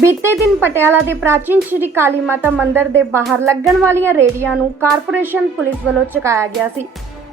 ਬੀਤੇ ਦਿਨ ਪਟਿਆਲਾ ਦੇ ਪ੍ਰਾਚੀਨ ਸ਼੍ਰੀ ਕਾਲੀ ਮਾਤਾ ਮੰਦਿਰ ਦੇ ਬਾਹਰ ਲੱਗਣ ਵਾਲੀਆਂ ਰੇੜੀਆਂ ਨੂੰ ਕਾਰਪੋਰੇਸ਼ਨ ਪੁਲਿਸ ਵੱਲੋਂ ਚੁਕਾਇਆ ਗਿਆ ਸੀ।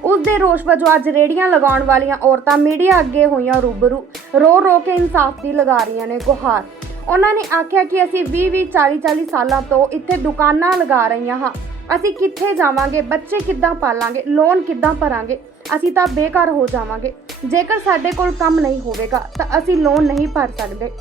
ਉਸ ਦੇ ਰੋਸ ਵਜੋਂ ਅੱਜ ਰੇੜੀਆਂ ਲਗਾਉਣ ਵਾਲੀਆਂ ਔਰਤਾਂ ਮੀਡੀਆ ਅੱਗੇ ਹੋਈਆਂ ਰੂਬਰੂ, ਰੋ ਰੋ ਕੇ ਇਨਸਾਫ ਦੀ ਲਗਾ ਰਹੀਆਂ ਨੇ ਗੁਹਾਰ। ਉਹਨਾਂ ਨੇ ਆਖਿਆ ਕਿ ਅਸੀਂ 20 20 40 40 ਸਾਲਾਂ ਤੋਂ ਇੱਥੇ ਦੁਕਾਨਾਂ ਲਗਾ ਰਹੀਆਂ ਹਾਂ। ਅਸੀਂ ਕਿੱਥੇ ਜਾਵਾਂਗੇ, ਬੱਚੇ ਕਿੱਦਾਂ ਪਾਲਾਂਗੇ, ਲੋਨ ਕਿੱਦਾਂ ਭਰਾਂਗੇ? ਅਸੀਂ ਤਾਂ ਬੇਘਰ ਹੋ ਜਾਵਾਂਗੇ। ਜੇਕਰ ਸਾਡੇ ਕੋਲ ਕੰਮ ਨਹੀਂ ਹੋਵੇਗਾ, ਤਾਂ ਅਸੀਂ ਲੋਨ ਨਹੀਂ ਭਰ ਸਕਦੇ।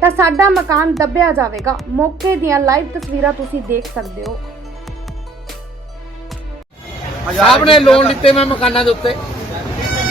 ਤਾਂ ਸਾਡਾ ਮਕਾਨ ਦੱਬਿਆ ਜਾਵੇਗਾ। ਮੌਕੇ ਦੀਆਂ ਲਾਈਵ ਤਸਵੀਰਾਂ ਤੁਸੀਂ ਦੇਖ ਸਕਦੇ ਹੋ। ਸਾਹਿਬ ਨੇ ਲੋਨ ਲਿੱਤੇ ਮੈਂ ਮਕਾਨਾਂ ਦੇ ਉੱਤੇ।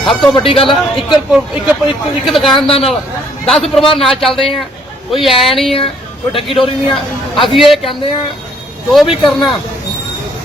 ਸਭ ਤੋਂ ਵੱਡੀ ਗੱਲ ਇੱਕ ਇੱਕ ਇੱਕ, ਇੱਕ ਦੁਕਾਨ ਦਾ ਨਾਲ 10 ਪਰਿਵਾਰ ਨਾਲ ਚੱਲਦੇ ਆ। ਕੋਈ ਐ ਨਹੀਂ ਆ ਕੋਈ ਠੱਗੀ ਡੋਰੀ ਨਹੀਂ ਆ। ਅਸੀਂ ਇਹ ਕਹਿੰਦੇ ਆ ਜੋ ਵੀ ਕਰਨਾ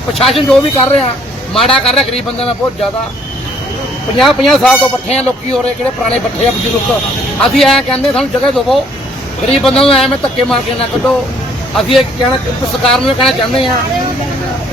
ਪ੍ਰਸ਼ਾਸਨ ਜੋ ਵੀ ਕਰ ਰਿਹਾ ਮਾੜਾ ਕਰ ਰਿਹਾ ਗਰੀਬ ਬੰਦੇ ਨਾਲ ਬਹੁਤ ਜ਼ਿਆਦਾ। 50 50 ਸਾਲ ਤੋਂ ਬੱਠੇ ਆ ਲੋਕੀ ਹੋ ਰਹੇ ਕਿਹੜੇ ਪੁਰਾਣੇ ਬੱਠੇ ਆ ਬਜ਼ੁਰਗ। ਅਸੀਂ ਐ ਕਹਿੰਦੇ ਸਾਨੂੰ ਜਗ੍ਹਾ ਦਿਵੋ। ਗਰੀਬ ਬੰਦਿਆਂ ਨੂੰ ਐਵੇਂ ਧੱਕੇ ਮਾਰ ਕੇ ਨਾ ਕੱਢੋ। ਅਸੀਂ ਇਹ ਕਹਿਣਾ ਸਰਕਾਰ ਨੂੰ ਇਹ ਕਹਿਣਾ ਚਾਹੁੰਦੇ ਆ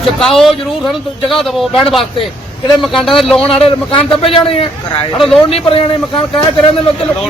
ਚੁਕਾਓ ਜਰੂਰ ਸਾਨੂੰ ਦ- ਜਗ੍ਹਾ ਦਿਵੋ ਬਹਿਣ ਵਾਸਤੇ। ਜਿਹੜੇ ਮਕਾਨਾਂ ਦੇ ਲੋਨ ਵਾਲੇ ਮਕਾਨ ਦੱਬੇ ਜਾਣੇ ਆ। ਸਾਡੇ ਲੋਨ ਨਹੀਂ ਭਰੇ ਜਾਣੇ ਮਕਾਨ ਕਾਇਆ ਕਰੇ ਨੇ ਲੋਕ ਲੋਕੀ।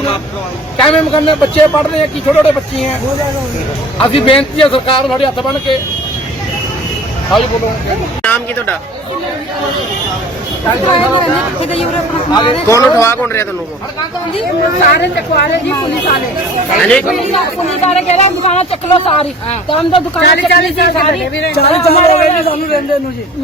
ਕਿਵੇਂ ਮਕਾਨੇ ਬੱਚੇ ਪੜ੍ਹਦੇ ਆ ਕੀ ਛੋਟੇ ਛੋਟੇ ਬੱਚੇ ਆ। ਅਸੀਂ ਬੇਨਤੀ ਹੈ ਸਰਕਾਰ ਨੂੰ ਸਾਡੇ ਹੱਥ ਬੰਨ ਕੇ। ਹਾਂਜੀ ਬੋਲੋ। ਨਾਮ ਕੀ ਤੁਹਾਡਾ? कौन उठवा कौन रहे तुम सारे चकवा रहे जी पुलिस वाले पुलिस वाले कह रहे हम दुकान चक लो सारी तो हम तो दुकान सारी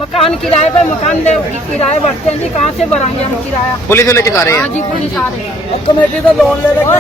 मकान किराए पे मकान किराए बढ़ते हैं जी कहाँ से बढ़ाएंगे हम किराया पुलिस वाले चुका रहे हैं जी पुलिस आ रहे हैं कमेटी तो लोन ले रहे हैं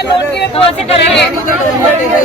करेंगे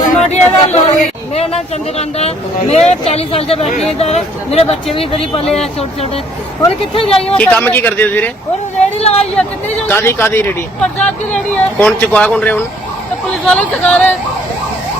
कमेटी का लोन मेरा नाम चंद्रकांता है मैं चालीस साल से बैठी हूँ इधर मेरे बच्चे भी गरीब पले हैं छोटे छोटे और कितने जाइए ਕੀ ਕੰਮ ਕੀ ਕਰਦੇ ਹੋ ਵੀਰੇ और रेडी लगाई है कितनी जल्दी ਕਾਦੀ ਕਾਦੀ ਰੇੜੀ प्रसाद की रेडी है ਕੌਣ ਚੁਕਵਾ ਕੌਣ ਰਿਹਾ ਹੁਣ तो पुलिस वाले चका रहे हैं।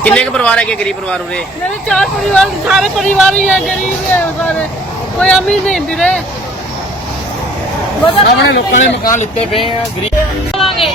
ਕਿੰਨੇ ਕੁ ਪਰਿਵਾਰ ਹੈਗੇ ਗਰੀਬ ਪਰਿਵਾਰ ਉਰੇ मेरे चार परिवार सारे परिवार ही हैं गरीब ही हैं सारे कोई अमीर नहीं भी रहे ਸਾਹਮਣੇ ਲੋਕਾਂ ਨੇ ਮਕਾਨ ਲਿੱਤੇ ਪਏ ਆ ਗਰੀਬ ਕਰਾਂਗੇ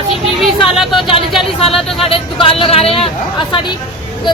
ਅਸੀਂ 20 ਸਾਲਾਂ ਤੋਂ 40 40 ਸਾਲਾਂ ਤੋਂ ਸਾਡੇ ਦੁਕਾਨ ਲਗਾ ਰਹੇ ਆ ਸਾਡੀ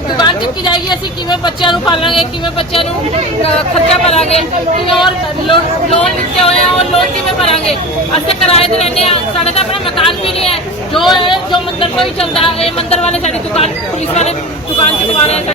ਦੁਕਾਨ ਚੱਕੀ ਜਾਏਗੀ, ਅਸੀਂ ਕਿਵੇਂ ਬੱਚਿਆਂ ਨੂੰ ਪਾਲਾਂਗੇ, ਕਿਵੇਂ ਬੱਚਿਆਂ ਨੂੰ ਖਰਚਾ ਭਰਾਂਗੇ ਕਿਵੇਂ ਔਰ ਲੋਨ ਲੋਨ ਲਿੱਤੇ ਹੋਏ ਆ ਉਹ ਲੋਨ ਕਿਵੇਂ ਭਰਾਂਗੇ? ਅਸੀਂ ਕਿਰਾਏ ਤੇ ਰਹਿੰਦੇ ਆ ਸਾਡਾ ਤਾਂ ਆਪਣਾ ਮਕਾਨ ਵੀ ਨਹੀਂ ਹੈ। ਜੋ ਹੈ ਜੋ ਮੰਦਰ ਤੋਂ ਹੀ ਚੱਲਦਾ, ਇਹ ਮੰਦਰ ਵਾਲੇ ਸਾਡੀ ਦੁਕਾਨ, ਪੁਲਿਸ ਵਾਲੇ ਦੁਕਾਨ ਚੁਕਵਾ ਰਹੇ ਆ